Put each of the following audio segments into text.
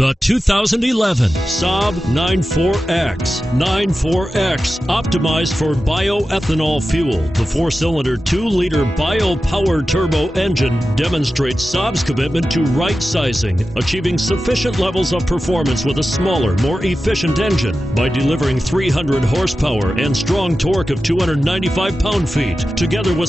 The 2011 Saab 94X. 94X, optimized for bioethanol fuel. The four cylinder, 2 liter bio power turbo engine demonstrates Saab's commitment to right sizing, achieving sufficient levels of performance with a smaller, more efficient engine by delivering 300 horsepower and strong torque of 295 pound feet, together with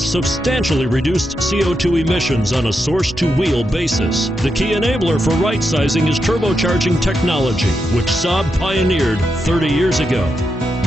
substantially reduced CO2 emissions on a source to wheel basis. The key enabler for right sizing is turbocharged Charging technology, which Saab pioneered 30 years ago.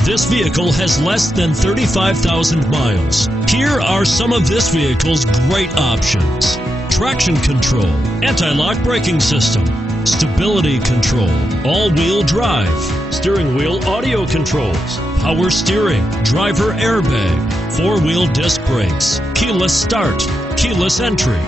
This vehicle has less than 35,000 miles. Here are some of this vehicle's great options. Traction control, anti-lock braking system, stability control, all-wheel drive, steering wheel audio controls, power steering, driver airbag, four-wheel disc brakes, keyless start, keyless entry.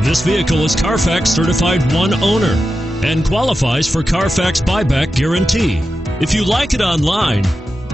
This vehicle is Carfax certified one owner and qualifies for Carfax buyback guarantee. If you like it online,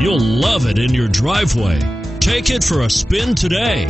you'll love it in your driveway. Take it for a spin today.